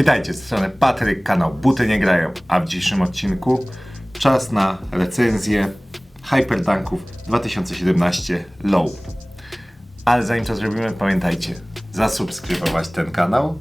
Witajcie, z strony Patryk, kanał Buty Nie Grają, a w dzisiejszym odcinku czas na recenzję Hyperdunków 2017 Low. Ale zanim to zrobimy, pamiętajcie, zasubskrybować ten kanał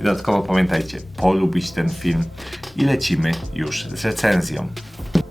i dodatkowo pamiętajcie, polubić ten film i lecimy już z recenzją.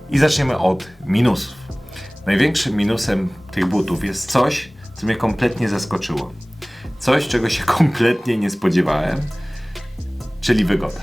I zaczniemy od minusów. Największym minusem tych butów jest coś, co mnie kompletnie zaskoczyło. Coś, czego się kompletnie nie spodziewałem, czyli wygoda.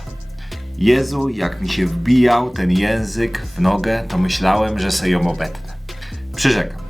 Jezu, jak mi się wbijał ten język w nogę, to myślałem, że sobie ją obetnę. Przyrzekam.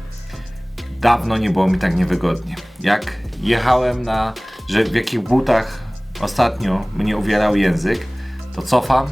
Dawno nie było mi tak niewygodnie. Jak jechałem na, że w jakich butach ostatnio mnie uwierał język, to cofam,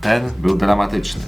ten był dramatyczny.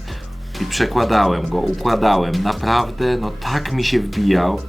I przekładałem go, układałem. Naprawdę, no tak mi się wbijał,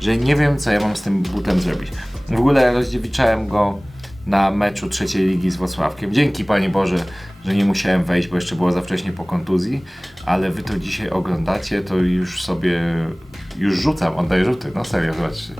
że nie wiem, co ja mam z tym butem zrobić. W ogóle rozdziewiczałem go na meczu trzeciej ligi z Włocławkiem. Dzięki Panie Boże, że nie musiałem wejść, bo jeszcze było za wcześnie po kontuzji, ale Wy to dzisiaj oglądacie, to już sobie, już rzucam, oddaję rzuty, no serio, zobaczcie.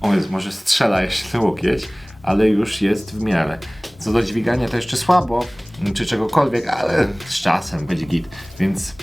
O jest, może strzela jeszcze łokieć, ale już jest w miarę. Co do dźwigania to jeszcze słabo, czy czegokolwiek, ale z czasem będzie git. Więc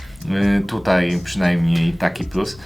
y, tutaj przynajmniej taki plus.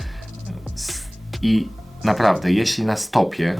I naprawdę, jeśli na stopie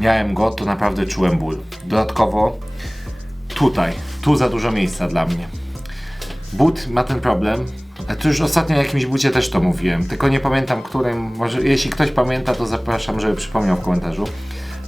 miałem go, to naprawdę czułem ból. Dodatkowo tutaj, tu za dużo miejsca dla mnie. But ma ten problem. Tu już ostatnio o jakimś bucie też to mówiłem, tylko nie pamiętam którym. Może jeśli ktoś pamięta, to zapraszam, żeby przypomniał w komentarzu,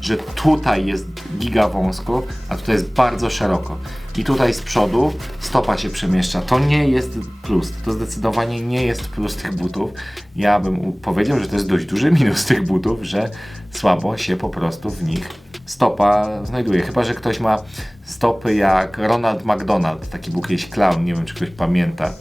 że tutaj jest giga wąsko, a tutaj jest bardzo szeroko. I tutaj z przodu stopa się przemieszcza. To nie jest plus. To zdecydowanie nie jest plus tych butów. Ja bym powiedział, że to jest dość duży minus tych butów, że słabo się po prostu w nich stopa znajduje. Chyba, że ktoś ma stopy jak Ronald McDonald, taki był kiedyś clown, nie wiem czy ktoś pamięta.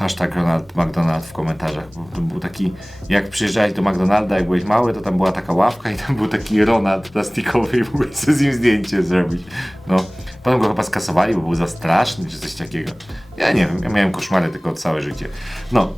Hashtag Ronald McDonald w komentarzach, to był taki, jak przyjeżdżałeś do McDonalda, jak byłeś mały, to tam była taka ławka i tam był taki Ronald plastikowy i mogłeś sobie z nim zdjęcie zrobić. No, potem go chyba skasowali, bo był za straszny, czy coś takiego. Ja nie wiem, ja miałem koszmary tylko całe życie. No,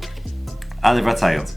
ale wracając.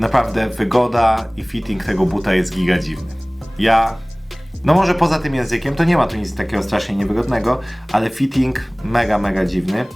Naprawdę wygoda i fitting tego buta jest giga dziwny. Ja, no może poza tym językiem, to nie ma tu nic takiego strasznie niewygodnego, ale fitting mega, mega dziwny.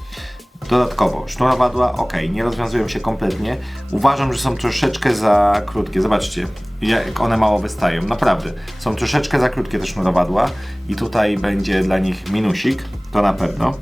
Dodatkowo, sznurowadła, ok, nie rozwiązują się kompletnie. Uważam, że są troszeczkę za krótkie. Zobaczcie, jak one mało wystają. Naprawdę, są troszeczkę za krótkie te sznurowadła i tutaj będzie dla nich minusik, to na pewno.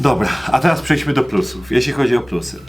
Dobra, a teraz przejdźmy do plusów. Jeśli chodzi o plusy.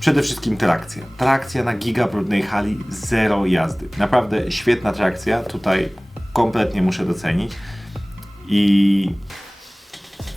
Przede wszystkim trakcja. Trakcja na giga brudnej hali, zero jazdy. Naprawdę świetna trakcja, tutaj kompletnie muszę docenić. I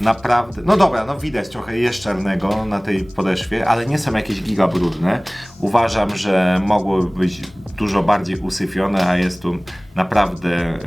naprawdę, no dobra, no widać trochę jeszczernego na tej podeszwie, ale nie są jakieś giga brudne. Uważam, że mogło być dużo bardziej usyfione, a jest tu naprawdę y,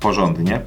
porządnie.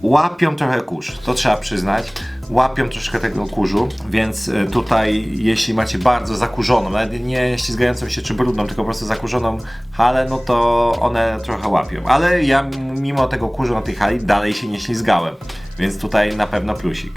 Łapią trochę kurz, to trzeba przyznać. Łapią troszkę tego kurzu, więc y, tutaj jeśli macie bardzo zakurzoną, nawet nie ślizgającą się czy brudną, tylko po prostu zakurzoną halę, no to one trochę łapią. Ale ja mimo tego kurzu na tej hali dalej się nie ślizgałem, więc tutaj na pewno plusik.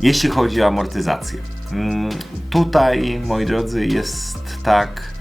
Jeśli chodzi o amortyzację, mm, tutaj moi drodzy jest tak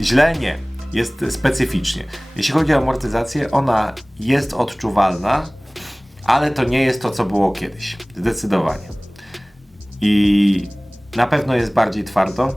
źle nie, jest specyficznie. Jeśli chodzi o amortyzację, ona jest odczuwalna, ale to nie jest to, co było kiedyś. Zdecydowanie. I na pewno jest bardziej twardo.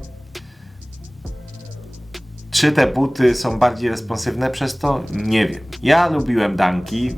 Czy te buty są bardziej responsywne przez to? Nie wiem. Ja lubiłem danki.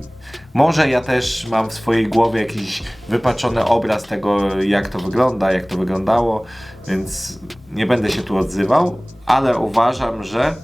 Może ja też mam w swojej głowie jakiś wypaczony obraz tego, jak to wygląda, jak to wyglądało, więc nie będę się tu odzywał, ale uważam, że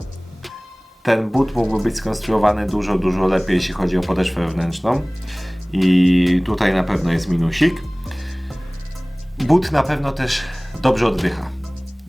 ten but mógłby być skonstruowany dużo, dużo lepiej, jeśli chodzi o podeszwę wewnętrzną. I tutaj na pewno jest minusik. But na pewno też dobrze oddycha.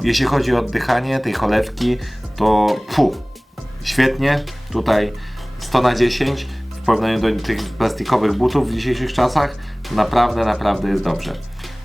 Jeśli chodzi o oddychanie tej cholewki, to fu, świetnie. Tutaj 100 na 10 w porównaniu do tych plastikowych butów w dzisiejszych czasach. Naprawdę, naprawdę jest dobrze.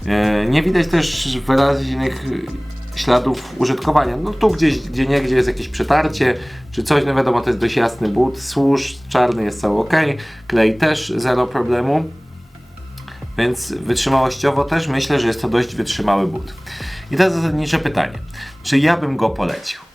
E, Nie widać też wyraźnych śladów użytkowania. No tu gdzieś, gdzie nie, gdzie jest jakieś przetarcie, czy coś, no wiadomo, to jest dość jasny but. Służ czarny jest cały ok, klej też zero problemu. Więc wytrzymałościowo też myślę, że jest to dość wytrzymały but. I teraz zasadnicze pytanie. Czy ja bym go polecił?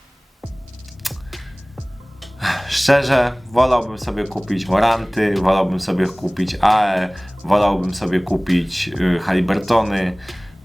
Szczerze, wolałbym sobie kupić Moranty, wolałbym sobie kupić AE, wolałbym sobie kupić y, Halibertony,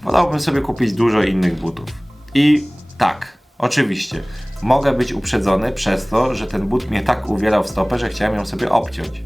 wolałbym sobie kupić dużo innych butów. I tak, oczywiście, mogę być uprzedzony przez to, że ten but mnie tak uwierał w stopę, że chciałem ją sobie obciąć.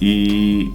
I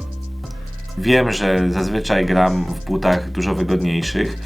wiem, że zazwyczaj gram w butach dużo wygodniejszych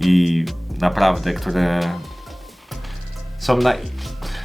i naprawdę, które są na.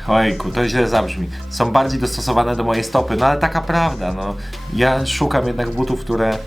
Ojku, to źle zabrzmi. Są bardziej dostosowane do mojej stopy, no ale taka prawda, no. Ja szukam jednak butów, które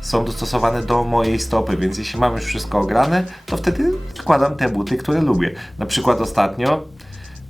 są dostosowane do mojej stopy, więc jeśli mam już wszystko ograne, to wtedy składam te buty, które lubię. Na przykład ostatnio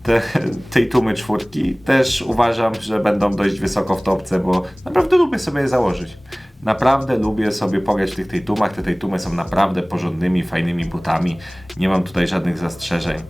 te, tej tumy czwórki też uważam, że będą dość wysoko w topce, bo naprawdę lubię sobie je założyć. Naprawdę lubię sobie pograć w tych tej tumach. Te tej tumy są naprawdę porządnymi, fajnymi butami. Nie mam tutaj żadnych zastrzeżeń.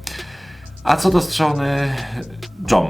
A co do strony John.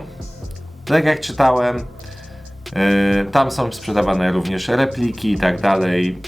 Tak jak czytałem, yy, tam są sprzedawane również repliki i tak dalej.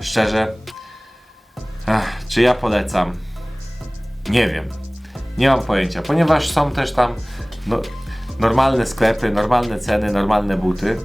Szczerze, ach, czy ja polecam? Nie wiem. Nie mam pojęcia, ponieważ są też tam no, normalne sklepy, normalne ceny, normalne buty.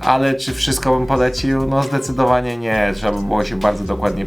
Ale czy wszystko bym polecił? No zdecydowanie nie. Trzeba by było się bardzo dokładnie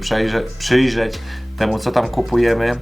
przyjrzeć temu, co tam kupujemy.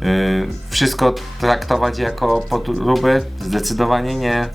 Yy, wszystko traktować jako podróby? Zdecydowanie nie,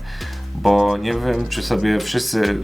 bo nie wiem, czy sobie wszyscy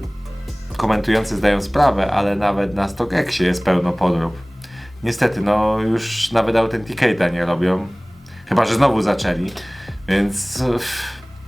komentujący zdają sprawę, ale nawet na StockXie jest pełno podrób. Niestety, no już nawet Authenticate'a nie robią. Chyba, że znowu zaczęli. Więc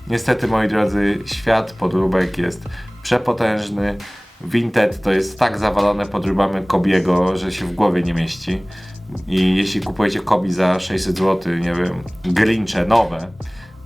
niestety, moi drodzy, świat podróbek jest przepotężny. Vinted to jest tak zawalone podróbami Kobiego, że się w głowie nie mieści. I jeśli kupujecie Kobi za 600 zł, nie wiem, Grincze nowe,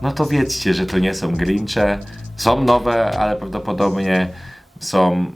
no to wiedzcie, że to nie są Grincze. Są nowe, ale prawdopodobnie są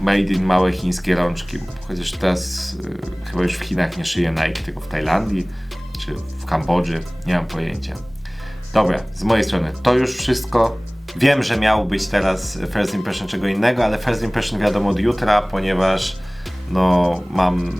made in małe chińskie rączki. Chociaż teraz y, chyba już w Chinach nie szyje Nike, tylko w Tajlandii czy w Kambodży, nie mam pojęcia. Dobra, z mojej strony to już wszystko. Wiem, że miał być teraz first impression czego innego, ale first impression wiadomo od jutra, ponieważ no mam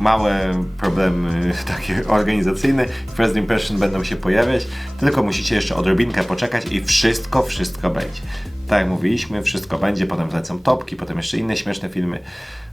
małe problemy takie organizacyjne. First impression będą się pojawiać, tylko musicie jeszcze odrobinkę poczekać i wszystko, wszystko będzie. Tak jak mówiliśmy, wszystko będzie, potem zlecą topki, potem jeszcze inne śmieszne filmy.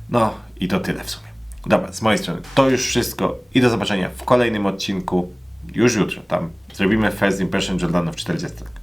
No i to tyle w sumie. Dobra, z mojej strony to już wszystko i do zobaczenia w kolejnym odcinku już jutro. Tam zrobimy first impression Jordanów 40.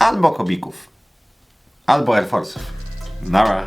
Albo Kobików. Albo Air Force'ów. Nara.